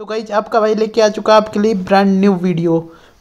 तो गाइज़ आपका भाई लेके आ चुका आपके लिए ब्रांड न्यू वीडियो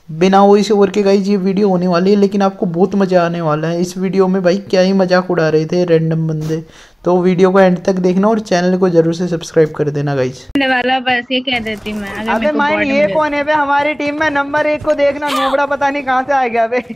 बिना वॉइस ओवर के गाइज़ ये वीडियो होने वाली है लेकिन आपको बहुत मज़ा आने वाला है। इस वीडियो में भाई क्या ही मज़ाक उड़ा रहे थे रैंडम बंदे। तो वीडियो को एंड तक देखना और चैनल को ज़रूर से सब्सक्राइब कर देना गाइज़ वाला बस ये कह देती मैं। अगर अबे माइन ये कौन है बे? हमारी टीम में नंबर एक को देखना नोबड़ा पता नहीं कहाँ से आ गया बे।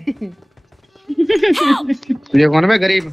कौन है गरीब।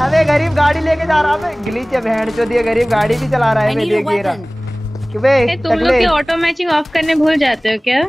अबे गरीब गाड़ी लेके जा रहा है ग्लिच है भेड़ चो दिए गरीब गाड़ी भी चला रहा है बे देख ये रहा। ए, तुम लोग के ऑटो मैचिंग ऑफ़ करने भूल जाते हो क्या?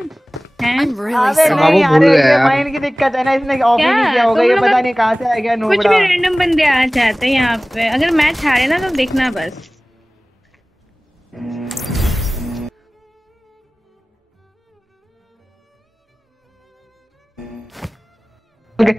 अबे नहीं अरे ये यार। की दिक्कत है ना इसने ऑफ़ ही नहीं किया होगा ये पता नहीं कहाँ से आ गया कुछ भी रैंडम बंदे आ जाते हैं यहाँ पे अगर मैच हारे ना तो देखना बस।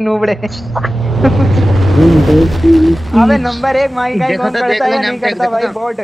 नोबड़े। अबे नंबर एक माइन का कौन करता है नहीं करता भाई बॉट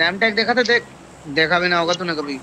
नेम टैग देखा था देख। देखा भी ना होगा तूने कभी।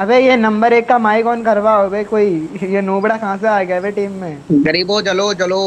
अबे ये नंबर एक का माइक ऑन करवाओ बे कोई ये नोबड़ा कहाँ से आ गया बे टीम में? गरीबो चलो चलो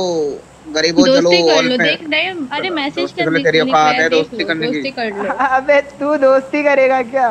गरीबो चलो कर लो देख देख अरे मैसेज दोस्ती कर कर तेरी औकात है दोस्ती करने की। दोस्ती कर लो। अबे तू दोस्ती करेगा क्या?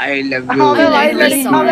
आई लव यू भाई। माँ।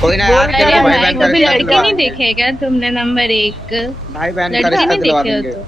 कोई ना यार तेरे भाई भाई बहन कभी लड़की नहीं देखे क्या तुमने नंबर एक। भाई बहन का लड़की रिश्ता नहीं दिलवा देखे हो देंगे। तो।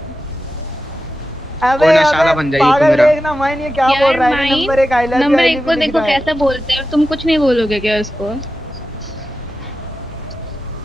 अबे कोई ना शाला बन जाएगी तू मेरा। देखना माइन ये क्या बोल रहा है नंबर एक आई लव यू नंबर एक को देखो कैसा बोलते हैं तुम कुछ नहीं बोलोगे क्या उसको?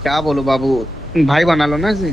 क्या बोलो बाबू? भाई बना लो ना इसे।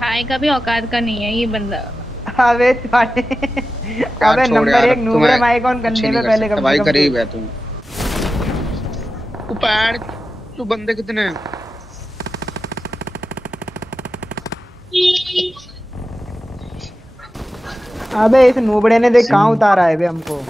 हाय का भी औकात का नहीं है ये बंदा। अबे अबे नंबर एक नूबड़े मैं माइक करने में पहले कम भाई से कम है तू। तू पैर तू बंदे कितने हैं? अबे इस नूबड़े ने देख कहाँ उतारा है बे हमको।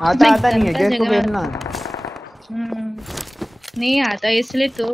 आता आता नहीं है क्या इसको भेजना। हम्म, नहीं आता इसलिए तो।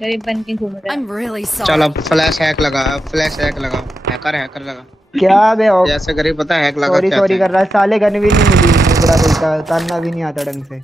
गरीब बन के घूम रहा है। I'm really sorry. चल फ्लैश हैक लगा फ्लैश हैक लगा। हैकर हैकर लगा। क्या बे हो जैसे गरीब पता हैक लगा सॉरी सॉरी कर रहा है। साले गन भी नहीं मिली कोई का उतारना भी नहीं आता ढंग से।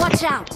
Watch out!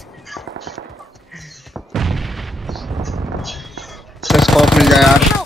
तो स्कोप मिल जाए यार।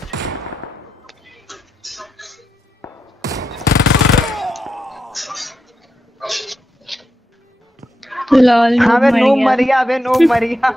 लॉल अबे मर नूब गया। मर गया अबे नूब मर गया।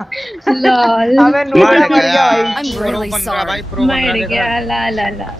लॉल अबे नूबड़ा मर मर भाई really sorry. मर गया ला ला ला।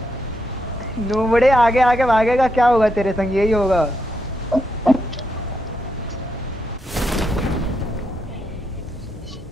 नूबड़े आगे आगे भागेगा क्या होगा तेरे संग? यही होगा।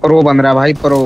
प्रो बन रहा भाई प्रो।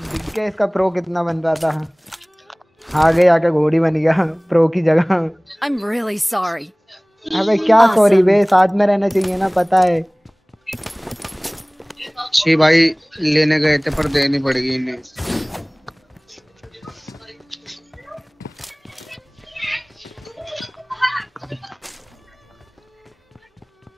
दिख के इसका प्रो कितना बन रहा था। आगे आके घोड़ी बन गया प्रो की जगह। I'm really sorry. अबे क्या सॉरी बे साथ में रहना चाहिए ना पता है। छी भाई लेने गए थे पर देनी पड़ेगी इन्हें।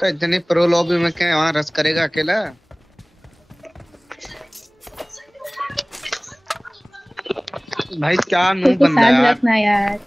तो इतनी प्रो लॉबी में क्या वहाँ रस करेगा अकेला? भाई क्या मुँह बंदा यार। रखना यार।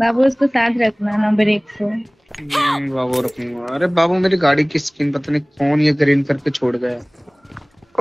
बाबू उसको साथ रखना नंबर एक को हम्म, बाबू रखूँगा। अरे बाबू मेरी गाड़ी की स्किन पता नहीं कौन ये ग्रीन करके छोड़ गया।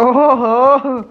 ओहो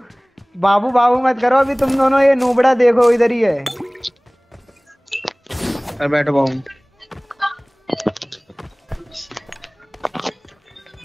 बाबू बाबू मत करो अभी तुम दोनों ये नूबड़ा देखो इधर ही है। अरे बैठो बाबू।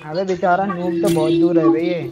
अबे बेचारा नूब तो बहुत दूर है बे ये। ये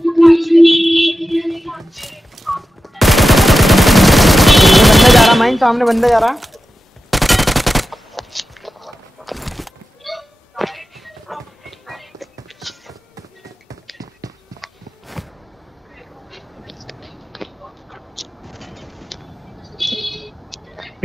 बंदा जा रहा माइन सामने बंदा जा रहा।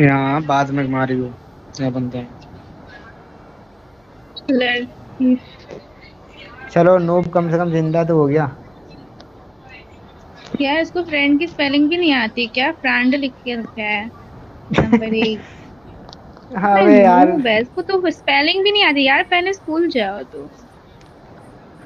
यहाँ बाद में मारी हो। क्या बनते हैं। चलो नूब कम से कम ज़िंदा तो हो गया। यार इसको फ्रेंड की स्पेलिंग भी नहीं आती क्या? फ्रेंड लिख के रखा है। नंबर एक हाँ बे यार। इसको तो स्पेलिंग भी नहीं आती। यार पहले स्कूल जाओ तो।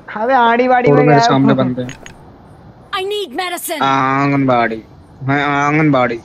हाँ बे आड़ी बाड़ी में मेरे गया सामने बनते हैं। I need medicine. आंगनबाड़ी। है आंगनबाड़ी।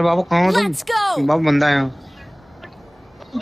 अरे बाबू कहाँ हो तुम? बाबू बंदा है। यहाँ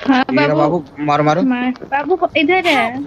हाँ बाबू। बाबू मारो मारो। मार बाबू इधर है।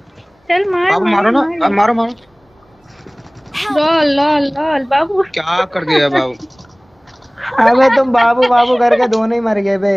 चल मार बाबू मारो ना अब मारो मारो। लॉल लॉल लॉल बाबू। क्या कर दिया बाबू? अबे तुम बाबू बाबू करके दोनों ही मर गए बे।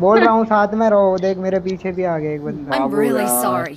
बोल रहा हूँ साथ में रहो। देख मेरे पीछे भी आ गए एक बंदा। I'm really sorry.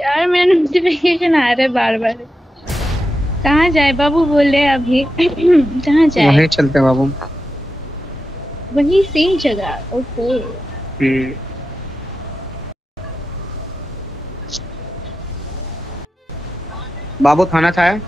यार मेरा नोटिफिकेशन आ रहा है बार बार। कहाँ जाए? बाबू बोले अभी। कहाँ जाए? वहीं चलते बाबू। वही सेम जगह ओके हम्म। बाबू खाना खाया?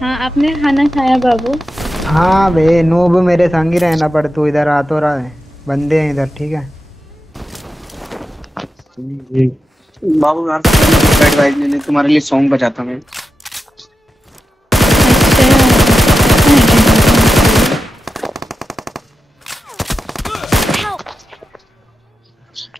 हाँ आपने खाना खाया बाबू? हाँ बे नूब मेरे संग ही रहना पड़ तू इधर आ तो रहा है। बंदे हैं इधर ठीक है? बाबू यार बैठ भाई मैंने तुम्हारे लिए सॉन्ग बजाता मैं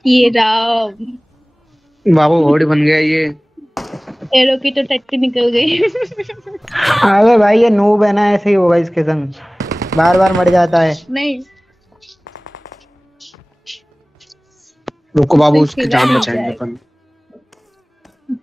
ये राम बाबू होड़ी बन गया ये। एरो की तो टट्टी निकल गई। अबे भाई ये नूब है ना ऐसे ही होगा इसके संग। बार बार मर जाता है। नहीं। रुको बाबू उसकी जान बचाएँगे अपन।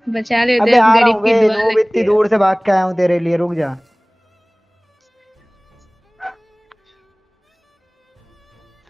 बचा ले अबे आ रहा गरीब हूँ नूब इतनी दूर से भाग के आया हूँ तेरे लिए रुक जा।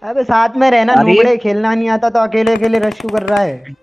अबे साथ में रहना नूबड़े खेलना नहीं आता तो अकेले अकेले रश क्यों कर रहा है?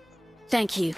Thank you.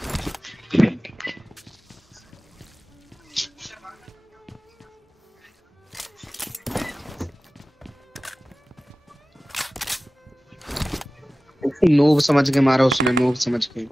नूब समझ के मारा उसने नूब समझ के।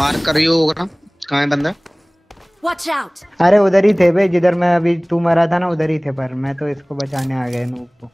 मार कर ही होगा ना कहाँ है बंदा? Watch out. अरे उधर ही थे बे जिधर मैं अभी तू मरा था ना उधर ही थे पर मैं तो इसको बचाने आ गया नूब को।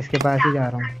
इसके पास ही जा रहा हूँ।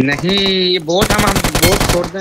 नहीं ये बोट हम हम बोट छोड़ दें।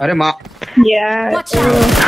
अरे माँ। यार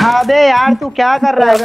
हाँ बे यार तू क्या कर रहा है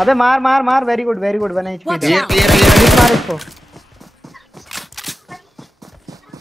अबे मार मार मार। वेरी गुड वेरी गुड बना Watch एचपी ये ये ये ये- मार इसको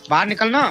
बाहर निकलना।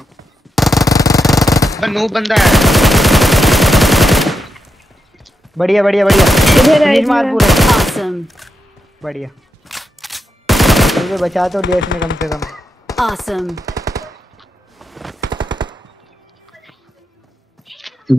अबे नूब बंदा है। बढ़िया बढ़िया बढ़िया। मार पूरे। बढ़िया। मुझे बचा तो लिया इसने कम से कम। Awesome.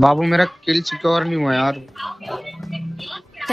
बाबू मेरा किल सिक्योर नहीं हुआ यार।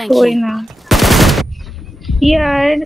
कोई ना। यार।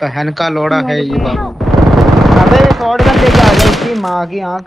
पहन का लोड़ा है ये बाबू। अबे शॉट गन लेके आ गया इसकी माँ की आँख।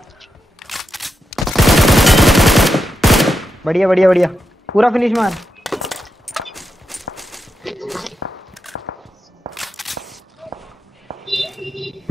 बढ़िया बढ़िया बढ़िया। पूरा फिनिश मार।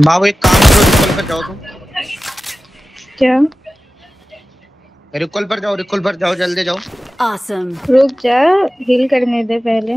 बाबू एक काम करो रिकॉल पर जाओ तुम। क्या? रिकॉल पर जाओ रिकॉल पर जाओ जल्दी जाओ। Awesome. रुक जा हिल करने दे पहले।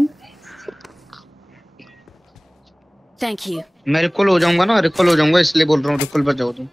Thank you. मैं रिकॉल हो जाऊँगा ना रिकॉल हो जाऊँगा इसलिए बोल रहा हूँ रिकॉल पर जाओ तुम।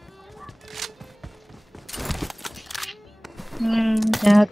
हम्म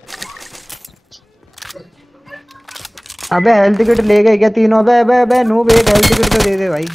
अबे हेल्थ किट ले गए क्या? तीनों अबे अबे अबे नूब एक हेल्थ किट तो दे दे भाई।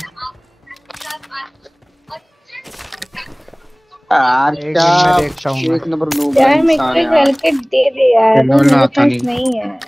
यार क्या देखता हूँ एक नंबर नूब यार मेरे को एक दे दे यार खेलना मेरे आता पास नहीं। नहीं है।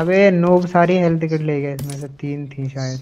अबे नूब सारी हेल्थ किट ले गए इसमें से तीन थी शायद।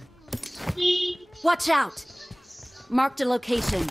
Watch out. Marked a location.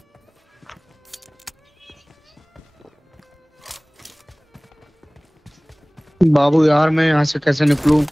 बाबू यार मैं यहाँ से कैसे निकलूं?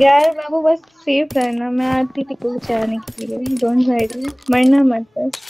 यार बाबू बस सेफ़ रहना मैं आती थी को बचाने के लिए। डोंट वरी मरना मत बस।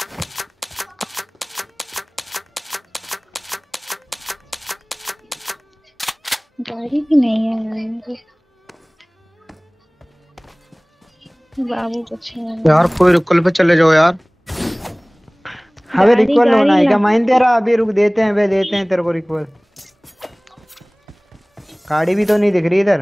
गाड़ी भी नहीं है यार बाबू बचा यार कोई रिकॉल पे चले जाओ यार। अबे रिकॉल होना है क्या? ला। माइन तेरा अभी रुक देते हैं बे देते हैं तेरे को रिकॉल गाड़ी भी तो नहीं दिख रही इधर।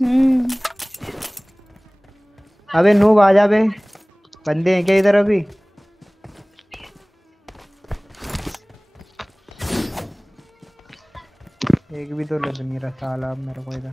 हम्म। अबे नूब आ जा बे बंदे हैं क्या इधर अभी? भी तो लग नहीं रहा साला अब मेरे को इधर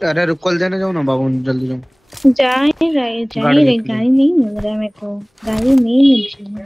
अरे रिकॉल देने जाओ ना बाबू जल्दी जाओ जा ही रहे जा ही रहे गाड़ी नहीं मिल रहा मेरे को गाड़ी नहीं मिल रही है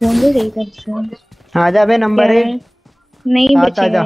फ़ोन दे रही इधर से आ जा बे नंबर है? नहीं साथ बचेगा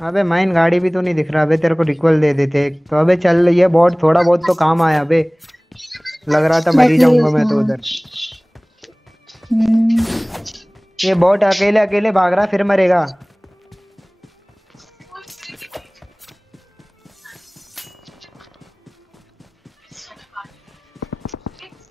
अबे माइन गाड़ी भी तो नहीं दिख रहा अबे तेरे को रिक्वल दे देते। तो अबे चल है बहुत थोड़ा बहुत तो काम आया अबे। लग रहा था मर जाऊँगा मैं तो उधर। हम्म, ये बॉट अकेले अकेले भाग रहा फिर मरेगा।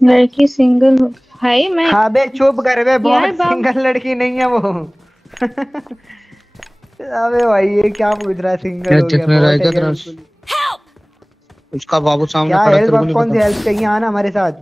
लड़की सिंगल भाई मैं हाँ बे चुप कर बे बहुत सिंगल लड़की नहीं है वो। अबे भाई ये क्या पूछ रहा है? सिंगल हो गया कितने बहुत है रहेगा तेरा? उसका बाबू सामने खड़ा हेल्प तेरे को कौन सी हेल्प चाहिए? आना हमारे साथ।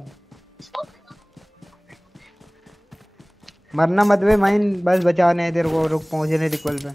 मरना मत बे माइन बस बचाने है तेरे को रुक पहुँचने रिक्वल पे।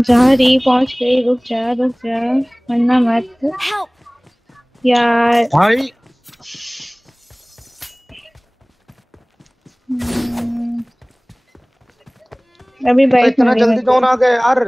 जा रही पहुँच गई रुक जा रुक जा वरना मत। यार। भाई! अभी तो बाइक इतना जल्दी कौन आ गया यार?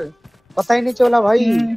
पता ही नहीं चला भाई। हम्म।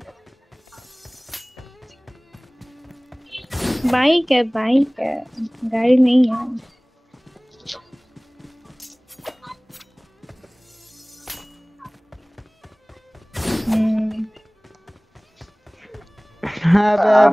बाइक है बाइक है। गाड़ी नहीं है। हम्म,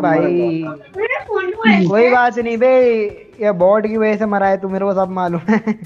भाई कोई बात नहीं बे ये बॉट की वजह से मरा है तू मेरे को सब मालूम है।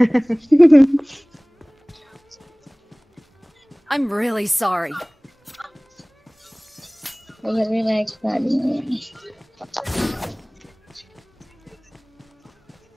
I'm really sorry. है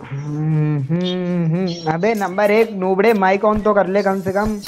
हम्म, हम्म, हम्म। अबे नंबर एक नूबड़े माइक ऑन तो कर ले कम से कम।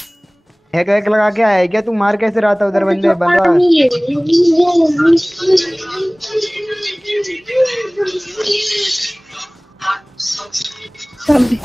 हैक वैक लगा के आया क्या? तू मार कैसे रहा था उधर बंदे? बंदा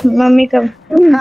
मम्मी का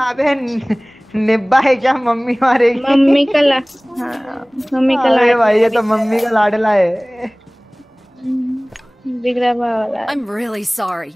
अबे न- निब्बा है क्या मम्मी मारेगी? मम्मी का ला हाँ मम्मी का अरे भाई ये तो मम्मी का लाडला है। बिगड़ा हुआ वाला। I'm really sorry.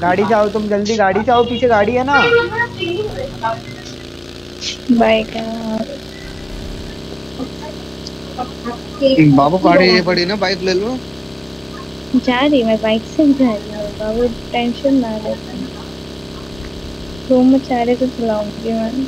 गाड़ी आओ तुम जल्दी गाड़ी आओ पीछे गाड़ी है ना। बाइक है बाबू गाड़ी ये पड़ी ना बाइक ले लो। जा रही मैं बाइक से जा रही हूँ। बाबू टेंशन ना ले। रूम में चारे से चलाऊँगी मैं।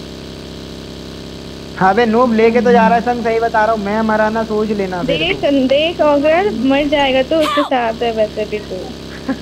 हाँ बे नूब लेके तो जा रहा है संग सही बता रहा हूँ। मैं मरा ना सोच लेना फिर। देख देख अगर मर जाएगा तो उसके साथ है वैसे भी तू।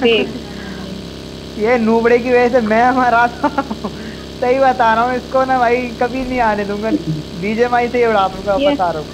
देख। ये नूबड़े की वजह से मैं मरा था। सही बता रहा हूँ इसको ना भाई कभी नहीं आने दूँगा। डीजे माई से ही उड़ा दूँगा बता रहा हूँ।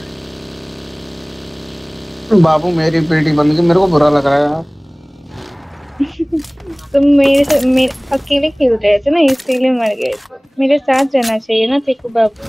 बाबू मेरी बेटी बन गई मेरे को बुरा लग रहा है यार। तुम मेरे से मेरे अकेले खेल रहे थे ना इसीलिए मर गए। मेरे साथ रहना चाहिए ना तेको बाबू।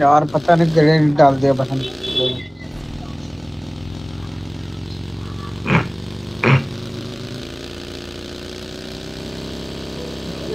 यार पता नहीं ग्रेनेड डाल दिया बहन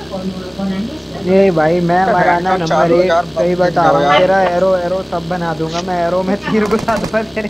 ये भाई मैं मरा ना तो नंबर एक सही बता रहा हूँ तेरा एरो एरो सब बना दूँगा मैं एरो में तीर घुसा दूँगा तेरे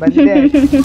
बंदे।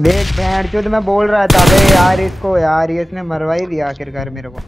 देख बैंड चोद मैं बोल रहा था बे यार इसको यार ये इसने मरवा ही दिया आखिरकार मेरे को।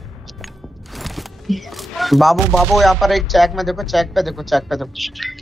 बाबू बाबू यहाँ पर एक चेक में देखो चेक पे देखो चेक पे देखो।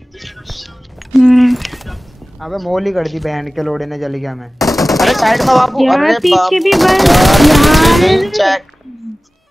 अबे मोल ही कर दी बैंड के लोड़े ने जल गया मैं। अरे साइड में बाबू यार अरे पीछे भी बस यार, चेक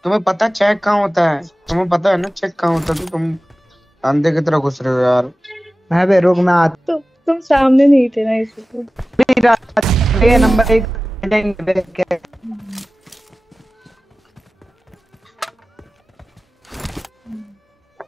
तुम्हें पता चेक कहाँ होता है? तुम्हें पता है ना चेक कहाँ होता है? तो तुम अंधे की तरह घुस रहे हो यार। मैं बे रुक मैं आता तुम तुम सामने नहीं थे ना इसलिए नहीं रहा ये नंबर एक बे, क्या-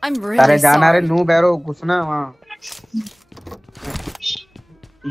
I'm अरे जाना रे. नू बैरो घुसना वहाँ।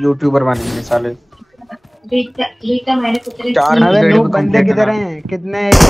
यूट्यूबर बनेंगे साले। चार अबे grade लोग में बंदे किधर हैं कितने एक तो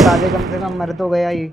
बता दे कम से कम मर तो गया ही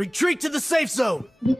Retreat to the safe zone. अबे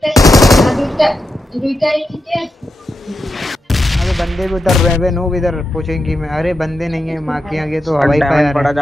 अबे बंदे भी रहे हैं बे इधर पूछेंगी मैं। अरे बंदे नहीं है माँ के आगे तो हवाई फायर पड़ा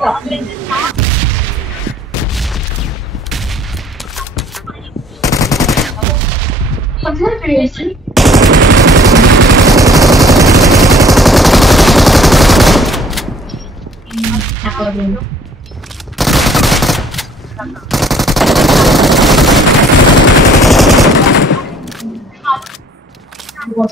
है जाना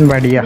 बढ़िया।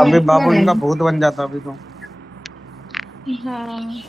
अभी बाबू इनका भूत बन जाता अभी तो। हाँ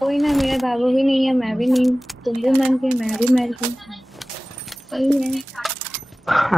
कोई ना मेरा बाबू भी नहीं है मैं भी नहीं तुम भी मर गए मैं भी मर गई। सही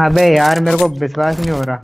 अबे यार मेरे को विश्वास नहीं हो रहा।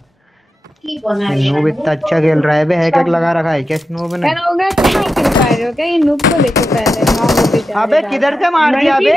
नूब इतना अच्छा खेल रहा है। बे हैक लगा रखा है क्या नूब ने? क्या हो गया नहीं कर पा रहे हो क्या? ये नूब को लेके पहले अबे किधर से मार दिया बे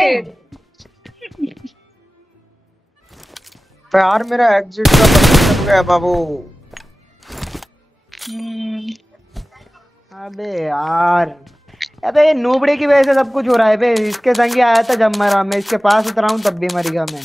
यार मेरा एग्जिट का बटन दब गया बाबू। हम्म, अबे यार। अबे ये नूबड़े की वजह से सब कुछ हो रहा है बे। इसके संग ही आया था जब मरा मैं। इसके पास उतरा हूँ तब भी मर गया मैं।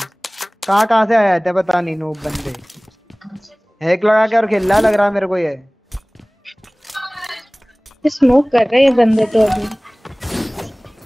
कहाँ कहाँ से आया था पता नहीं नूब बंदे। हैक लगा के और खेला लग रहा है मेरे को ये। स्मोक कर रहे हैं बंदे तो अभी।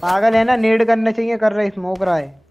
पागल है ना नीड करने चाहिए कर रहे स्मोक रहा है।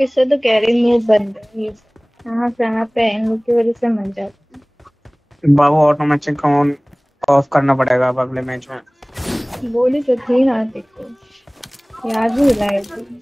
इससे तो कह रही नूब बन कहाँ कहाँ पे इन लोग की वजह से मर जाते बाबू ऑटोमेटिक ऑन ऑफ़ करना पड़ेगा अब अगले मैच में। बोली तो थी ना देखो। याद भी दिलाए थी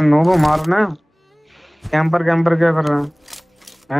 नोबो मारो ना। कैंपर कैंपर क्या कर रहा है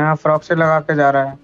हाँ फ्रॉक से लगा के जा रहा है।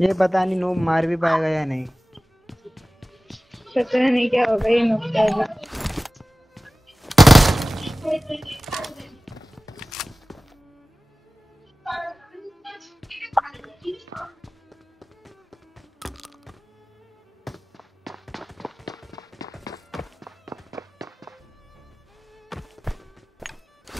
ये पता नहीं नोब मार भी पाएगा या नहीं। पता नहीं क्या होगा, ये नोब का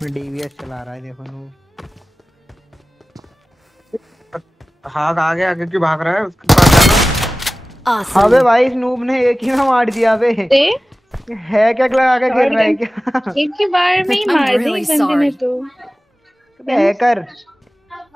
अभी डीवीएस चला रहा है देखो नूब। भाग आगे आगे क्यों भाग रहा है? उसके पास जाना। Awesome. अबे भाई इस नूब ने एक ही में मार दिया बे है क्या लगा के खेल रहा है क्या? एक ही बार में ही मार दी बंदे ने. तो। हैकर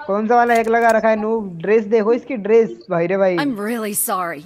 कौन सा वाला हैक लगा रखा है नूब? ड्रेस देखो इसकी ड्रेस भाई रे भाई। I'm really sorry.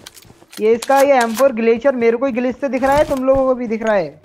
ये इसका ये M4 ग्लेशियर मेरे को ग्लिच से दिख रहा है तुम लोगों को भी दिख रहा है।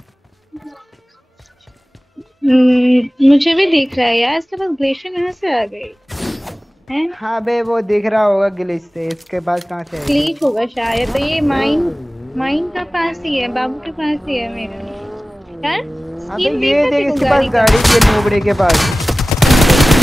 मुझे भी दिख रहा है यार इसके पास ग्लेशियर कहाँ से आ गई? हैं? हाँ बे वो दिख रहा होगा ग्लिच से इसके पास कहाँ से है होगा शायद तो ये माइन माइन का पास ही है बाबू के पास ही है मेरा। यार अबे ये देख इसके पास गाड़ी के नूबड़े के पास।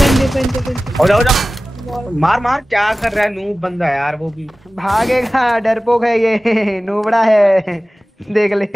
बंदे बंदे बंदे हो जाओ जाओ मार मार क्या कर रहा है नूब बंदा यार वो भी। भागेगा डरपोक है ये नूबड़ा है देख ले।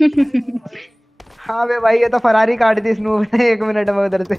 हाँ बे भाई ये तो फरारी काट दी इस नूब ने एक मिनट में उधर से।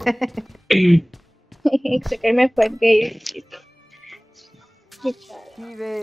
एक सेकंड में फट गई। ही बे।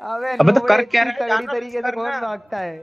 अबे अबे तो कर क्या रहा है? जाना तरीके से करना। भागता है।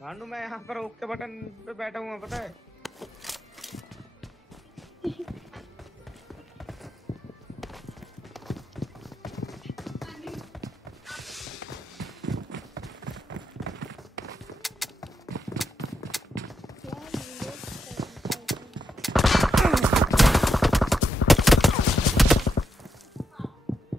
भांडू मैं यहाँ पर ओके बटन पे बैठा हुआ पता है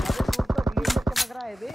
चमक रहा है बे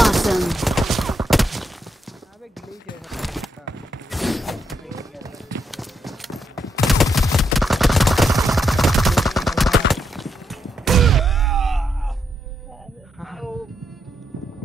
Awesome. अबे ग्लिच है सब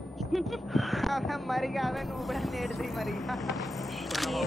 अबे मर गया अबे नूबड़ा नेट से ही मर गया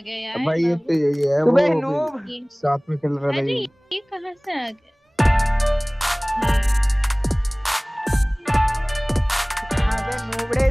गया यार भाई ये? तो यही है वो साथ में खेल रहा अरे ये कहाँ से आ गया?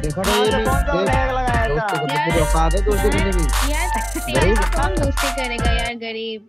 देखा ये भी, दोस्तों है दोस्ती करने की यार गरीब। यार कौन दोस्ती करेगा यार गरीब?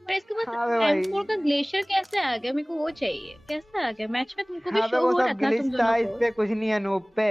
पर इसके हाँ बाद M4 का ग्लेशियर कैसे आ गया? मेरे को वो चाहिए। कैसे आ गया? मैच में तुमको भी हाँ शो हो रहा था तुम था दोनों इस पे कुछ नहीं है नूब पे।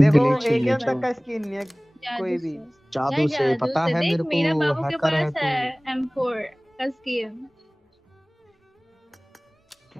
देखो एक तक। का स्किन नहीं है कोई भी। जादू से पता है देख मेरे मेरा को बाबू के हैकर है पास है तू M4 का स्किन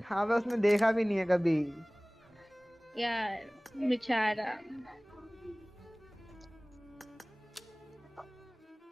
हाँ बे उसने देखा भी नहीं है कभी। यार बेचारा।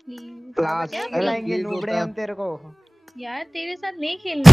क्लास प्लीज़ नूबड़े हम तेरे को। यार तेरे साथ नहीं खेलना।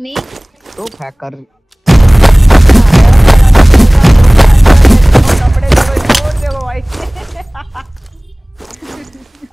नहीं। तो हैकर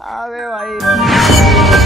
अबे भाई।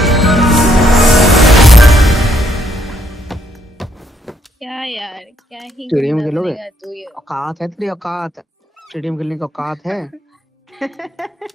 क्या यार क्या ही स्टेडियम खेलोगे? तू औकात है तेरी औकात। स्टेडियम खेलने की औकात है।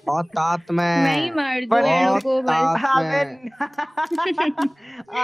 औकात में। मैं ही मार दूँ को बस। अबे में।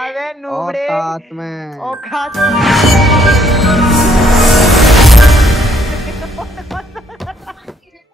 अबे नूबड़े। औकात में। औकात।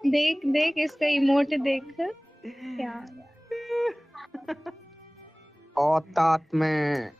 देख देख इसका इमोट देख। औकात में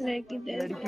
लड़की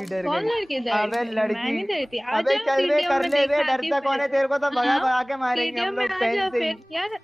डर कौन लड़की डर अबे लड़की। डरती। अबे चल कर ले डरता कौन है? तेरे को तो भगा हाँ, भगा के मारेंगे हम लोग पेन से। यार।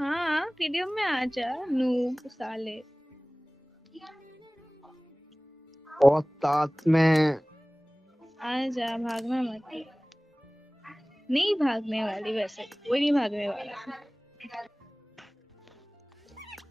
हाँ स्टेडियम में आ जा नूब साले। औकात में आ जा भागना मत। नहीं भागने वाली वैसे कोई नहीं भागने वाला।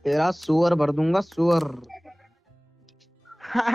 तेरा सुअर भर दूँगा सुअर।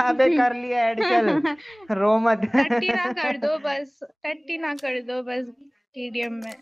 अबे कर लिया ऐड चल रो मत। टट्टी ना कर दो बस टट्टी ना कर दो बस स्टेडियम में।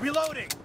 Reloading.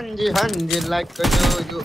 हाँ जी हाँ जी लाइक जो जो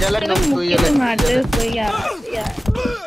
जलन हम तो मुक्के लग- मारते हो तो यार? यार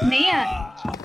नहीं यार।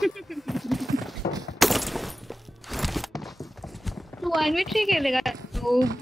तू वन वी थ्री खेलेगा नूब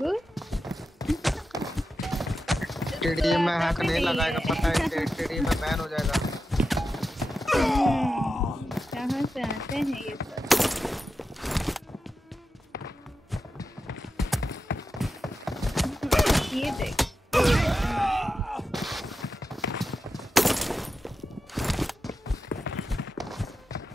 स्टेडियम में हैक नहीं लगाएगा पता है स्टेडियम में बैन हो जाएगा। कहाँ से आते हैं ये?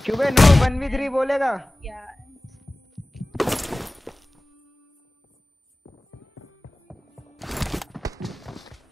खेलना क्यों बे नो वन वी थ्री बोलेगा यार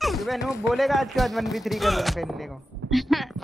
क्यों बे नो बोलेगा आज के बाद वन वी थ्री का खेलने को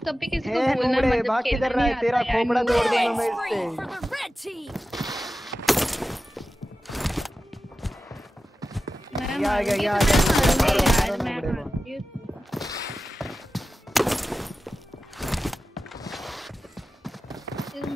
कभी किसी को बोलना मतलब भाग किधर रहा है तेरा खोपड़ा तोड़ है। दूँगा मैं इससे team! आ गया, ये आ गया।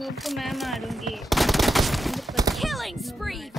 को मैं मारूंगी मुझे पता- Killing spree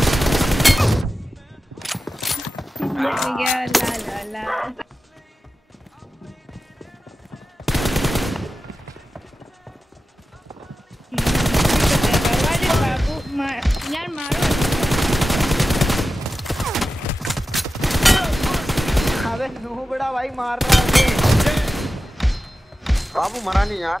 बाबू मरा नहीं यार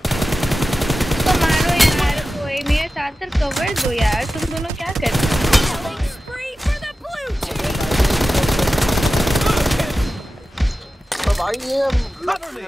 तो मारो यार कोई मेरे साथ कवर दो यार तुम दोनों क्या कर रहे हो. तो भाई ये Cover me.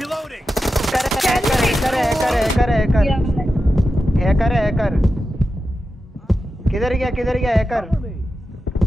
Reloading. Hacker hacker hacker hacker hacker hacker यार, हैकर है हैकर किधर गया किधर गया हैकर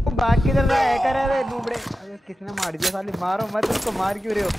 वो भाग किधर रहा है हैकर है रे डूबड़े अबे किसने मार दिया साले? मारो मत उसको मार क्यों रहे हो?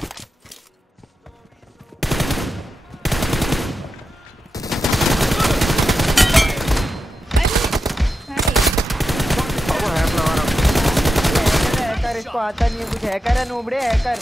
अरे रहा है हैकर इसको आता नहीं है कुछ। हैकर है नूबड़े hacker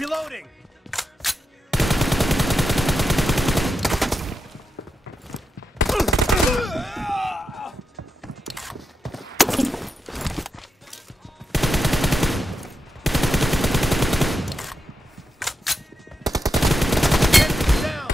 Reloading. Down. Target down.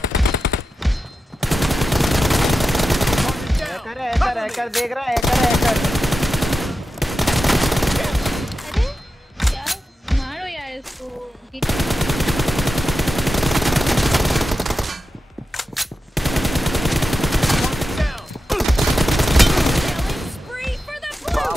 Hacker है हैकर देख रहा है हैकर है हैकर अरे क्या मारो यार इसको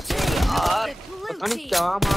पता नहीं. क्या मार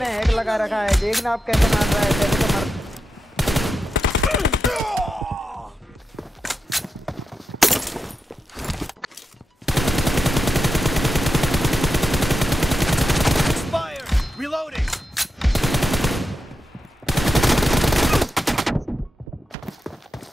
ने हैक लगा रखा है। देखना आप कैसे मार रहा है कैसे तो मर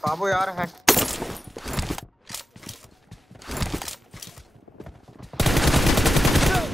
बाबू यार हैक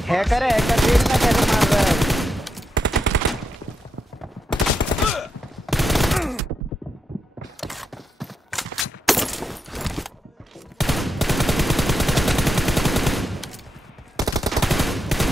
हैकर है हैकर देखना कैसे मार रहा है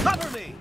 Cover me.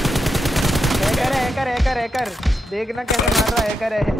हैकर है हैकर हैकर हैकर देखना कैसे मार रहा है हैकर है।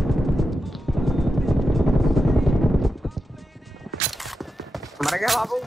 मर गया बाबू.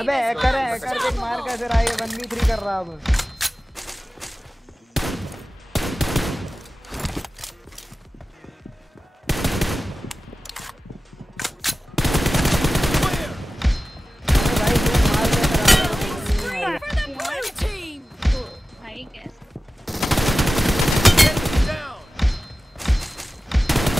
अबे हैकर है हैकर मार कैसे रहा है? ये वन थ्री कर रहा है अब।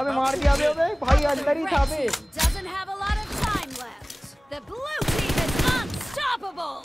अबे मार दिया अबे अबे भाई अंदर ही था बे Team doesn't have a lot of time left. The blue team is unstoppable.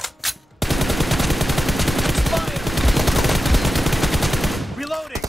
Expired. Reloading.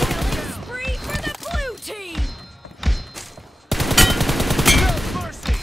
Killing spree for the blue team. No mercy.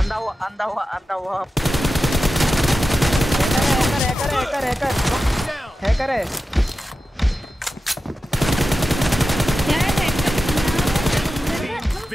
अंधा हुआ अंधा हुआ अंधा हुआ hacker hacker hacker hacker Down. Hacker है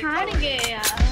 हार गए यार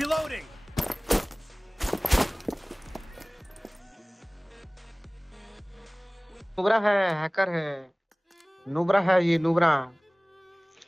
Reloading. नुबरा है हैकर है। नुबरा है ये नुबरा।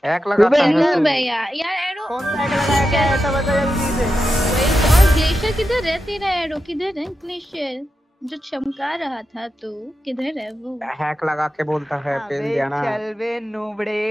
हैक लगाता सुबह है नूब है यार यार एरो कौन सा हैक लगाया क्या है तो बता जल्दी से? वही और ग्लेशियर किधर है तेरा एरो किधर है ग्लेशियर? जो चमका रहा था तू किधर है वो? हैक लगा के बोलता है पेल अबे दिया ना चल बे नूबड़े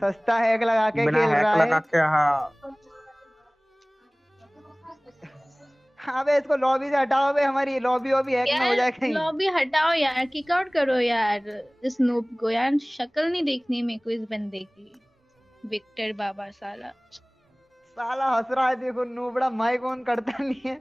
सस्ता हैक लगा के बिना खेल हैक रहा लगा है के हाँ। अबे इसको लॉबी से हटाओ बे हमारी लॉबी वॉबी हैक ना हो जाए कहीं। लॉबी हटाओ यार किक आउट करो यार इस नूब को यार शक्ल नहीं देखनी मेरे को इस बंदे की। विक्टर बाबा साला। साला हंस रहा है देखो नूबड़ा माइक ऑन करता नहीं है।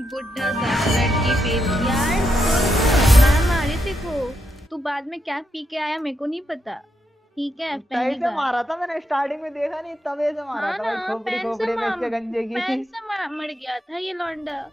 बुढ़ा साला लड़की फेल यार मैं मारे थे को तू बाद में क्या पी के आया मेरे को नहीं पता। ठीक है पहली से बार मारा था मैंने स्टार्टिंग में देखा नहीं तबे से मारा हाँ था भाई खोपड़ी खोपड़ी में इसके गंजे की। पैन से मर गया था ये लौंडा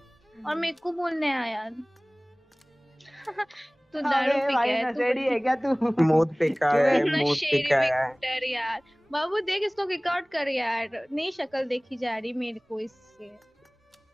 और मेरे को बोलने आया। तू दारू पी के तू नशेड़ी है क्या तू? मूद पे का है? मूद पे का है। विक्टर यार। बाबू देख इसको किक आउट कर यार। नई शक्ल देखी जा रही मेरे को इससे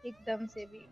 एकदम से भी।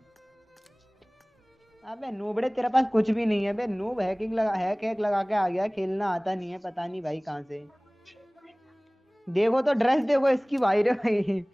अबे नूबड़े तेरे पास कुछ भी नहीं है। बे नूब हैकिंग लगा हैक हैक लगा के आ गया खेलना आता नहीं है पता नहीं भाई कहाँ से। देखो तो ड्रेस देखो इसकी भाई रे भाई।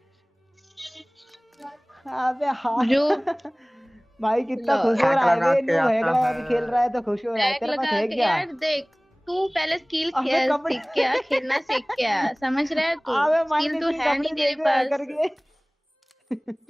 अबे हाँ। जो भाई कितना खुश हो रहा है। बे नूब हैक लगा के खेल रहा है तो खुश हो रहा है। तेरे पास है क्या? यार देख तू पहले स्किल कपड़े- सीख के आ खेलना सीख के आ। समझ रहा है तू? स्किल तो है नहीं तेरे पास।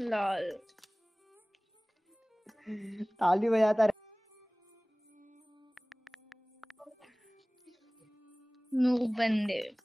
लॉल। ताली बजाता रहे। बंदे।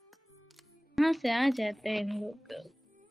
कहाँ से आ जाते हैं इन लोग?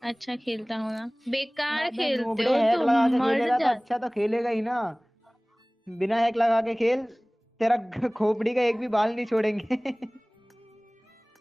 अच्छा खेलता हो ना। बेकार खेलते हो तो मर खेलेगा तो जा अच्छा तो खेलेगा ही ना। बिना हैक लगा के खेल तेरा खोपड़ी का एक भी बाल नहीं छोड़ेंगे।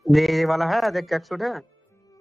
ये वाला है देख कैक है?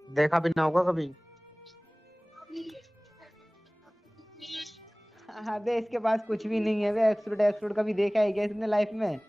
देखा भी ना होगा कभी। अबे इसके पास कुछ भी नहीं है। बे एक्सपर्ट एक्सपर्ट कभी देखा है क्या इसने लाइफ में?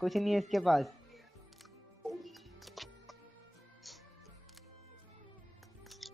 कुछ नहीं है इसके पास।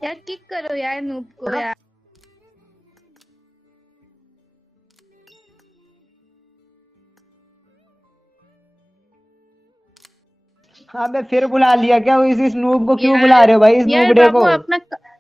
यार किक करो यार नूब को यार। अबे फिर बुला लिया क्या? वो इस नूब को क्यों बुला रहे हो भाई? इस नूबड़े को अपना हाँ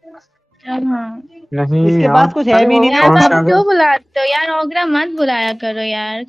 नहीं इसके पास कुछ है भी नहीं ना। यार है? क्यों बुलाते हो? यार ओगरा मत बुलाया करो यार।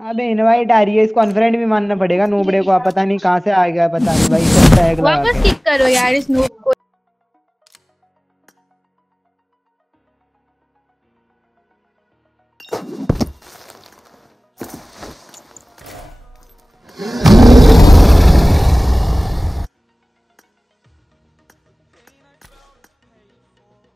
अबे इनवाइट आ रही है। इसको अनफ्रेंड भी मानना पड़ेगा। नूबड़े को आप पता नहीं कहाँ से आ गया पता नहीं भाई है वापस किक करो यार इस नूब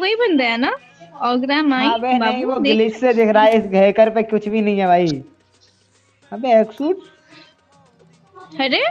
वही बंदा है ना? ओगरा माई अबे नहीं वो बाबू ग्लिच से दिख रहा है इस हैकर पे कुछ भी नहीं है भाई। अबे एक सूट? अरे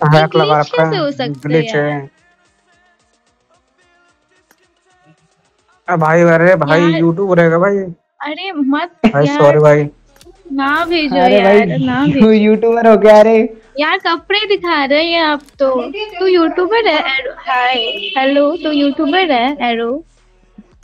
हैक लगा रखा हो है सकता ग्लिच है? अरे भाई अरे भाई यूट्यूब रहेगा भाई? अरे मत भाई यार सॉरी भाई। ना भेजो अरे यार ना तू भेजो। यूट्यूबर हो गया अरे। यार कपड़े दिखा रहे हैं आप तो। तू यूट्यूबर है हाय हेलो तू यूट्यूबर है एरो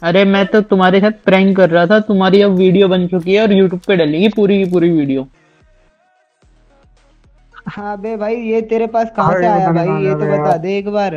अरे मैं तो तुम्हारे साथ प्रैंक कर रहा था तुम्हारी अब वीडियो बन चुकी है और यूट्यूब पे डलेगी पूरी की पूरी वीडियो हाँ बे भाई ये तेरे पास कहाँ से आया भाई? ये तो बता दे एक बार।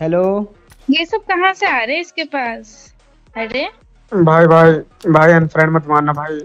हेलो ये सब कहाँ से आ रहे इसके पास? अरे। भाई भाई भाई अनफ्रेंड मत मारना भाई।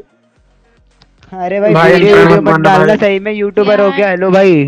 अरे भाई भाई, वीडियो मत डालना भाई। सही में यूट्यूबर हो गया हेलो भाई।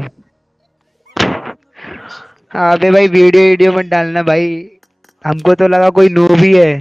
हाँ बे भाई वीडियो वीडियो मत डालना भाई। हमको तो लगा कोई नो भी है।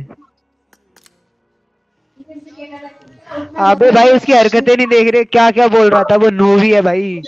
अबे भाई उसकी हरकतें नहीं देख रहे। क्या क्या बोल रहा था? वो नो भी है भाई।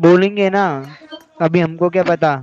बोलेंगे ना। अभी हमको क्या पता?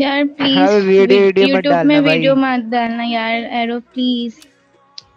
यार हाँ, प्लीज़ वीडियो वीडियो मत में डालना वीडियो मत डालना यार। एरो प्लीज़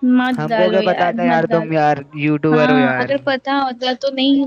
मत हमको डालो क्या पता यार यार तुम यार यूट्यूबर हो हाँ यार। अगर पता होता तो नहीं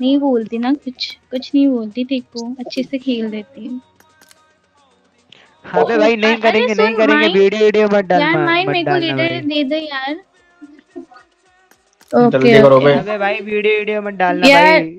नहीं बोलती ना कुछ कुछ नहीं बोलती देखो अच्छे से खेल देती हाँ। बे भाई नहीं करेंगे नहीं करेंगे वीडियो वीडियो मत यार डालना माइन मत मेरे को लीडर दे दे यार। ओके करो ओके अबे भाई वीडियो वीडियो मत डालना यार भाई।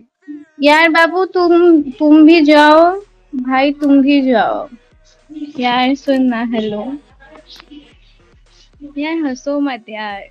यार बाबू तुम तुम भी जाओ भाई तुम भी जाओ। यार सुनना हेलो यार हंसो मत यार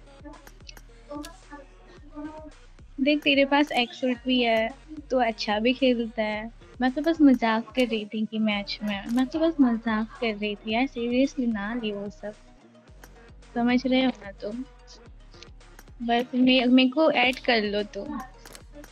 देख, तेरे पास एक्सूट भी है तो अच्छा भी खेलता है। मैं तो बस मज़ाक कर रही थी कि मैच में। मैं तो बस मज़ाक कर रही थी, यार सीरियसली ना ली वो सब। समझ रहे हो ना तुम? बस मेरे को ऐड कर लो तुम।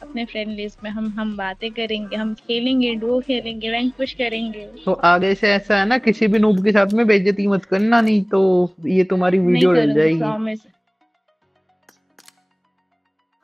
अपने फ्रेंड लिस्ट में हम हम बातें करेंगे हम खेलेंगे डुओ खेलेंगे रैंक पुश करेंगे। तो आगे से ऐसा है ना किसी भी नूब के साथ में बेइज्जती मत करना नहीं तो ये तुम्हारी वीडियो डल जाएगी।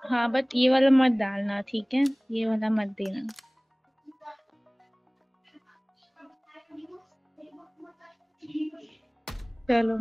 हाँ बट ये वाला मत डालना ठीक है? ये वाला मत देना। चलो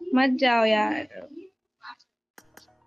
मत जाओ यार।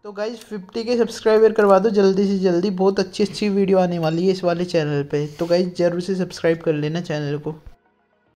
तो गाइज़ 50 के सब्सक्राइबर करवा दो जल्दी से जल्दी। बहुत अच्छी अच्छी वीडियो आने वाली है इस वाले चैनल पे। तो गाइज़ ज़रूर से सब्सक्राइब कर लेना चैनल को।